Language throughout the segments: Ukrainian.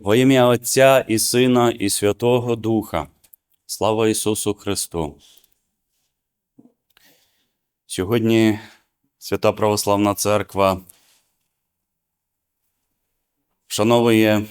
Во ім'я Отця і Сина, і Святого Духа. Слава Ісусу Христу. Сьогодні Свята Православна Церква вшановує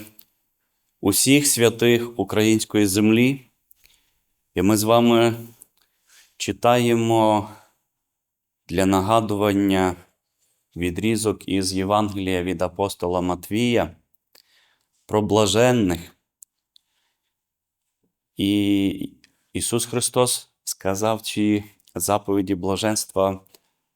усіх святих української землі, і ми з вами читаємо для нагадування відрізок із Євангелія від апостола Матвія про блаженних. І Ісус Христос сказав ці заповіді блаженства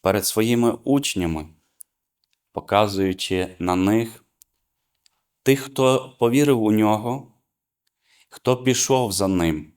перед своїми учнями, показуючи на них тих, хто повірив у нього, хто пішов за ним.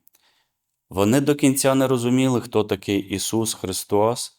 Вони до кінця не розуміли, хто такий Ісус Христос,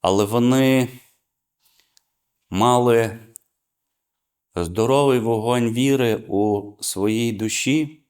але вони мали здоровий вогонь віри у своїй душі,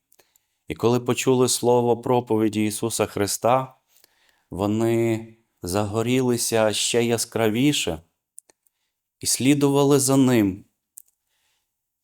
і коли почули слово проповіді Ісуса Христа, вони загорілися ще яскравіше і слідували за Ним.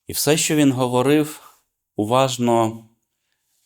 І все, що Він говорив, уважно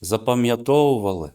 запам'ятовували.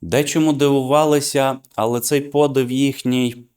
Дечому дивувалися, але цей подив їхній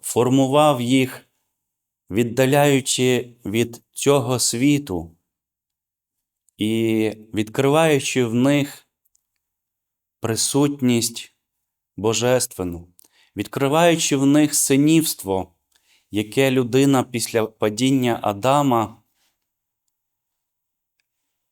формував їх віддаляючи від цього світу і відкриваючи в них присутність божественну, відкриваючи в них синівство, яке людина після падіння Адама,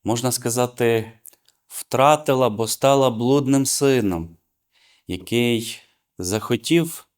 можна сказати, втратила, бо стала блудним сином, який захотів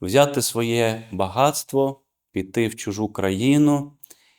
взяти своє багатство піти в чужу країну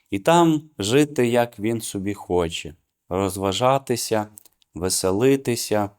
і там жити, як він собі хоче, розважатися, веселитися,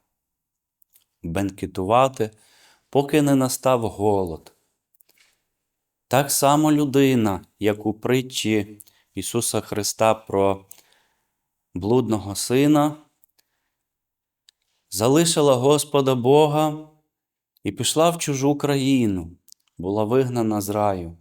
бенкетувати, поки не настав голод. Так само людина, як у притчі Ісуса Христа про блудного сина, залишила Господа Бога і пішла в чужу країну, була вигнана з раю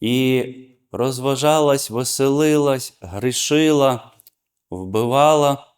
і розважалась, веселилась, грішила, вбивала,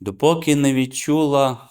допоки не відчула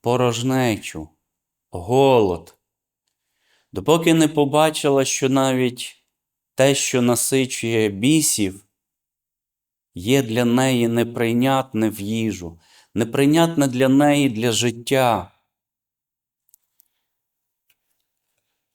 порожнечу, голод, допоки не побачила, що навіть те, що насичує бісів, є для неї неприйнятне в їжу, неприйнятне для неї для життя.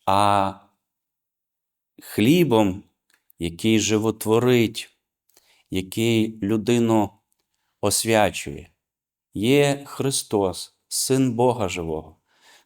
А хлібом, який животворить, який людину освячує, є Христос, Син Бога Живого.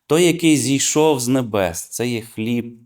Той, який зійшов з небес, це є хліб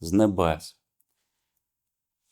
з небес.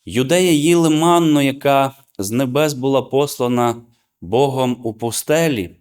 Юдеї їли манну, яка з небес була послана Богом у пустелі,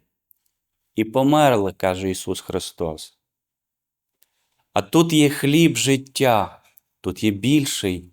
і померли, каже Ісус Христос. А тут є хліб життя тут є більший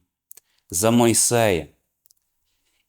за Мойсея.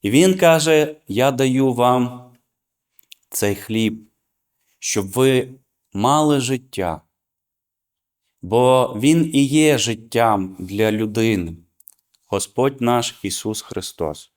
І він каже: Я даю вам цей хліб, щоб ви мали життя, бо Він і є життям для людини, Господь наш Ісус Христос.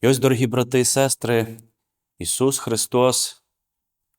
І ось, дорогі брати і сестри, Ісус Христос,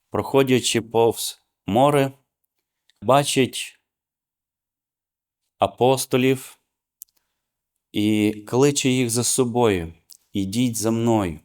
проходячи повз море, бачить апостолів і кличе їх за собою. Ідіть за мною.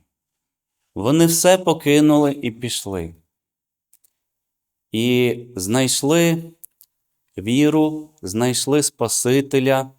Вони все покинули і пішли. І знайшли віру, знайшли Спасителя,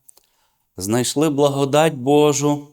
знайшли благодать Божу,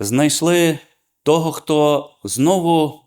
знайшли того, хто знову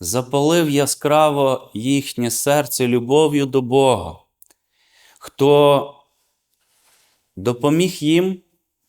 запалив яскраво їхнє серце любов'ю до Бога, хто допоміг їм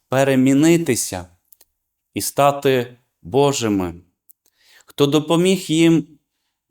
перемінитися і стати Божими, хто допоміг їм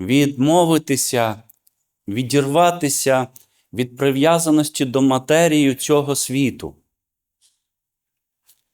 відмовитися, відірватися від прив'язаності до матерії цього світу.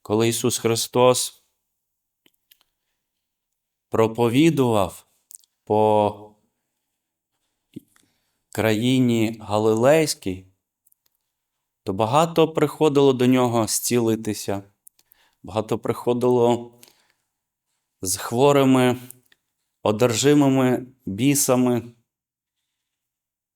Коли Ісус Христос проповідував по країні Галилейській, то багато приходило до нього зцілитися, багато приходило з хворими, одержимими бісами.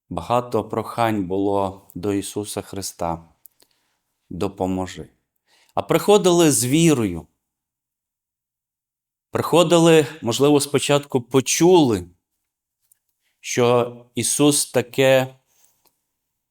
Багато прохань було до Ісуса Христа. Допоможи. А приходили з вірою. Приходили, можливо, спочатку почули, що Ісус таке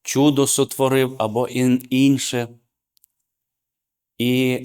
чудо сотворив або інше. І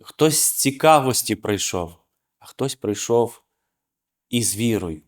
хтось з цікавості прийшов, а хтось прийшов із вірою.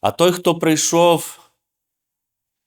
А той, хто прийшов,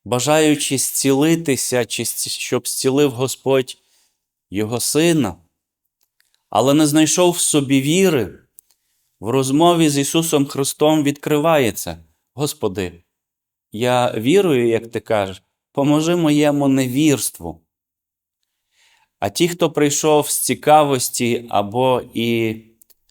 бажаючи зцілитися, чи щоб зцілив Господь його сина, але не знайшов в собі віри, в розмові з Ісусом Христом відкривається. Господи, я вірую, як ти кажеш, поможи моєму невірству. А ті, хто прийшов з цікавості або і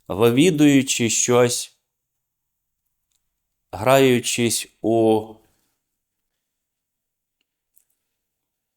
вивідуючи щось, граючись у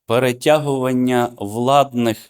перетягування владних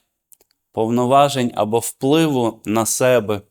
повноважень або впливу на себе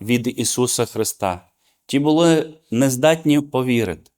від Ісуса Христа, ті були нездатні повірити,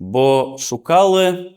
бо шукали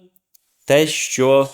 те, що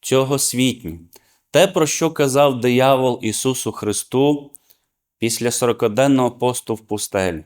цього світні, те, про що казав диявол Ісусу Христу після сорокоденного посту в пустелі.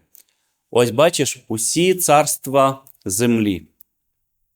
Ось бачиш усі царства землі.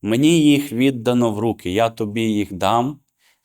Мені їх віддано в руки, я тобі їх дам,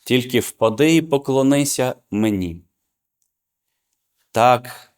тільки впади і поклонися мені. Так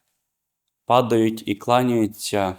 падають і кланяються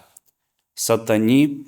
сатані,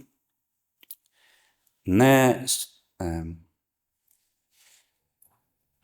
не, е,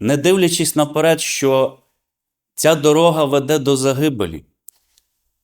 не дивлячись наперед, що ця дорога веде до загибелі.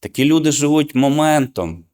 Такі люди живуть моментом,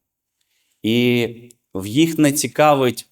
і в їх не цікавить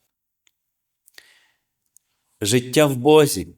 життя в Бозі.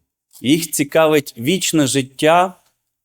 Їх цікавить вічне життя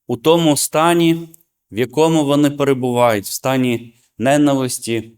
у тому стані, в якому вони перебувають, в стані ненависті,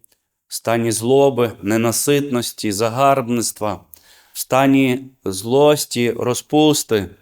в стані злоби, ненаситності, загарбництва, в стані злості, розпусти,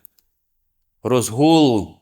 розгулу,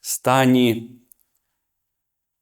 в стані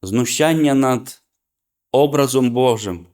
знущання над образом Божим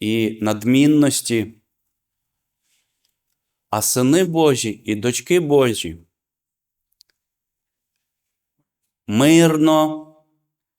і надмінності. А сини Божі і дочки Божі мирно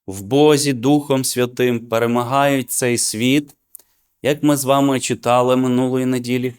в Бозі Духом Святим перемагають цей світ, як ми з вами читали минулої неділі.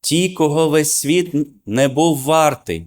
Ті, кого весь світ не був вартий,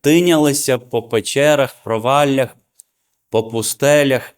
тинялися по печерах, проваллях, по пустелях.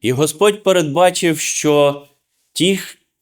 І Господь передбачив, що ті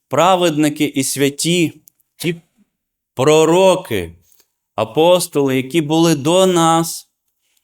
праведники і святі, ті пророки, апостоли, які були до нас,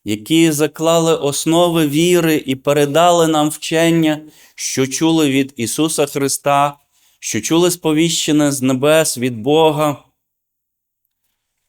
які заклали основи віри і передали нам вчення, що чули від Ісуса Христа, що чули сповіщене з небес від Бога.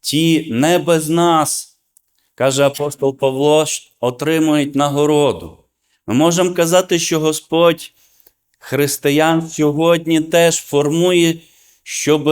Ті не без нас, каже апостол Павло, отримують нагороду. Ми можемо казати, що Господь християн сьогодні теж формує, щоб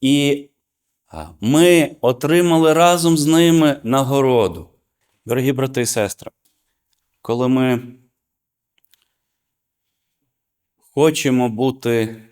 і ми отримали разом з ними нагороду. Дорогі брати і сестри, коли ми хочемо бути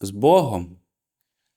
з Богом,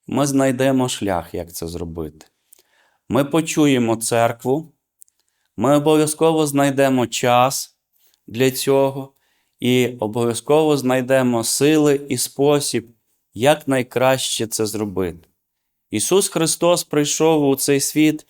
ми знайдемо шлях, як це зробити. Ми почуємо церкву, ми обов'язково знайдемо час для цього і обов'язково знайдемо сили і спосіб, як найкраще це зробити. Ісус Христос прийшов у цей світ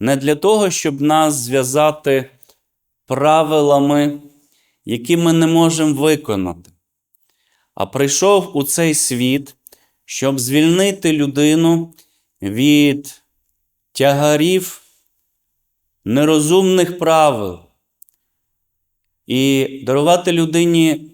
не для того, щоб нас зв'язати правилами, які ми не можемо виконати, а прийшов у цей світ, щоб звільнити людину від тягарів нерозумних правил і дарувати людині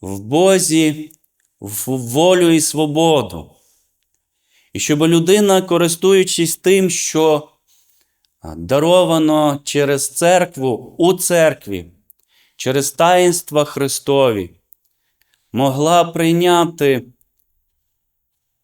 в Бозі в волю і свободу. І щоб людина, користуючись тим, що даровано через церкву у церкві, через таїнства Христові, могла прийняти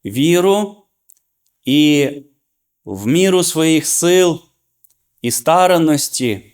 віру і в міру своїх сил і старанності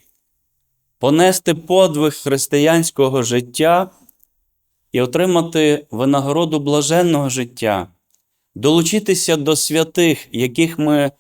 понести подвиг християнського життя і отримати винагороду блаженного життя, долучитися до святих, яких ми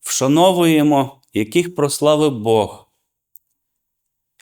вшановуємо, яких прославив Бог.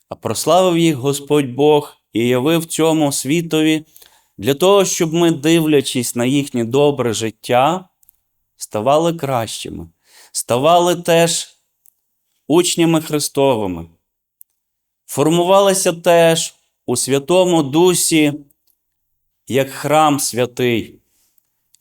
А прославив їх Господь Бог і явив цьому світові для того, щоб ми, дивлячись на їхнє добре життя, ставали кращими, ставали теж учнями Христовими, формувалися теж у Святому Дусі як храм святий,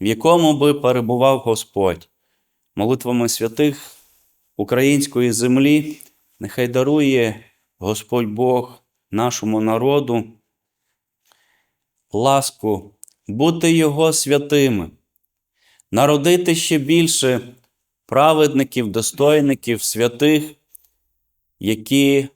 в якому би перебував Господь. Молитвами святих української землі, нехай дарує Господь Бог нашому народу ласку бути Його святими, народити ще більше праведників, достойників, святих, які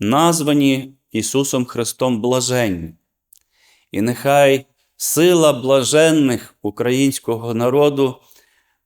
названі Ісусом Христом блаженні. І нехай сила блаженних українського народу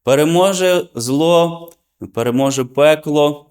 переможе зло, переможе пекло,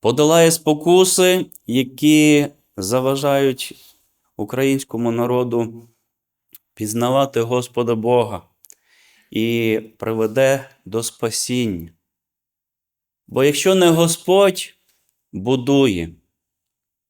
подолає спокуси, які заважають українському народу пізнавати Господа Бога і приведе до спасіння. Бо якщо не Господь будує,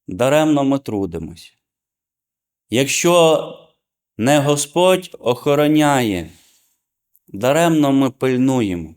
даремно ми трудимося. Якщо не Господь охороняє, даремно ми пильнуємо.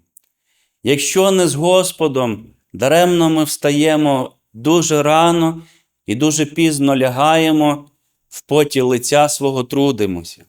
Якщо не з Господом, даремно ми встаємо дуже рано і дуже пізно лягаємо, в поті лиця свого трудимося.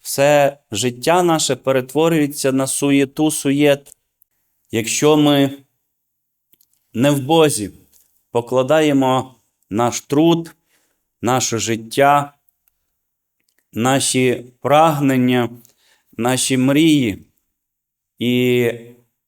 Все життя наше перетворюється на суєту суєт, якщо ми не в Бозі покладаємо наш труд, наше життя, наші прагнення, наші мрії і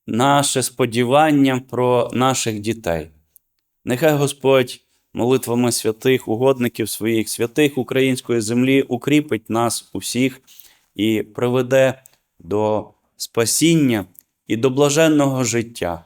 наше сподівання про наших дітей. Нехай Господь молитвами святих угодників своїх, святих української землі укріпить нас усіх і приведе до спасіння і до блаженного життя.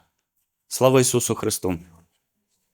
Слава Ісусу Христу!